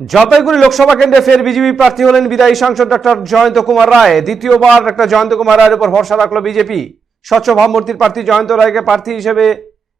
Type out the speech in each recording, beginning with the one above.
জলপাইগুড়ি লোকসভা কেন্দ্রে ফের বিজেপি প্রার্থী হলেন বিদায়ী সাংসদ ডক্টর জয়ন্ত কুমার রায়। দ্বিতীয়বার ডক্টর জয়ন্ত কুমার রায়ের উপর ভরসা রাখল বিজেপি। স্বচ্ছ ভাবমূর্তির প্রার্থী জয়ন্ত রায়কে প্রার্থী হিসেবে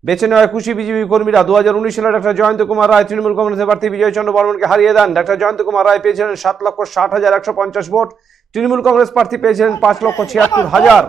বেছে নেওয়ায় খুশি বিজেপি কর্মীরা। দু হাজার উনিশ সালে ডক্টর জয়ন্ত কুমার রায় তৃণমূল কংগ্রেসের প্রার্থী বিজয় চন্দ্র বর্মনকে হারিয়ে দেন। ডক্টর জয়ন্ত কুমার রায় পেয়েছিলেন সাত লক্ষ ষাট হাজার একশো পঞ্চাশ ভোট। তৃণমূল কংগ্রেস প্রার্থী পেয়েছিলেন পাঁচ লক্ষ ছিয়াত্তর হাজার।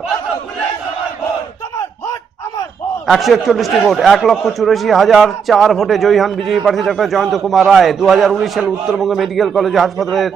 একশো একচল্লিশটি ভোট, এক লক্ষ চুরাশি হাজার চার ভোটে জয়ী বিজেপি প্রার্থী ডক্টর জয়ন্ত কুমার রায়। দু হাজার উনিশ সালে উত্তরবঙ্গ মেডিকেল কলেজ হাসপাতালের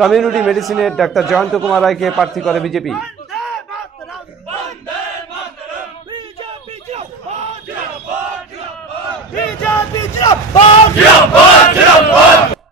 কমিউনিটি মেডিসিনের ডাক্তার জয়ন্ত কুমার রায়কে প্রার্থী করে বিজেপি।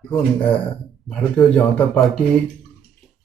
দেখুন ভারতীয় জনতা পার্টি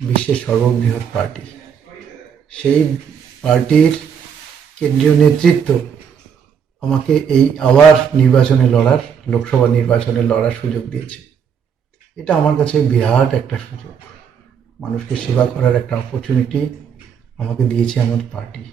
বিশ্বের সর্ববৃহৎ পার্টি। সেই পার্টির কেন্দ্রীয় নেতৃত্ব আমাকে এই আবার নির্বাচনে লড়ার, লোকসভা নির্বাচনে লড়ার সুযোগ দিয়েছে। এটা আমার কাছে বিরাট একটা সুযোগ। মানুষকে সেবা করার একটা অপরচুনিটি আমাকে দিয়েছে আমার পার্টি।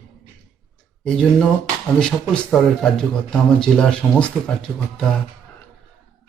এই জন্য আমি সকল স্তরের কার্যকর্তা, আমার জেলার সমস্ত কার্যকর্তা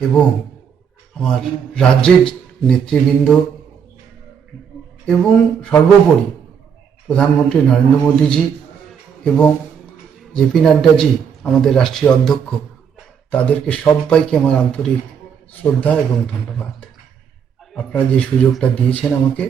এবং আমার রাজ্যের নেতৃবৃন্দ এবং সর্বোপরি প্রধানমন্ত্রী নরেন্দ্র মোদীজি এবং জেপি নাড্ডাজি, আমাদের রাষ্ট্রীয় অধ্যক্ষ, তাদেরকে সবাইকে আমার আন্তরিক শ্রদ্ধা এবং ধন্যবাদ। আপনারা যে সুযোগটা দিয়েছেন আমাকে,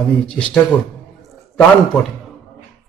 আমি চেষ্টা করব। প্রাণপটে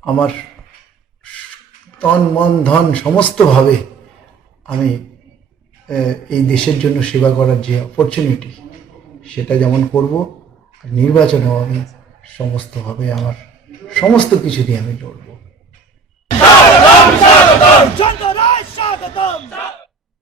আমার তন, মন, ধন সমস্তভাবে আমি এই দেশের জন্য সেবা করার যে অপরচুনিটি সেটা যেমন করব নির্বাচনেও আমি সমস্তভাবে আমার সমস্ত কিছু দিয়ে আমি লড়বো।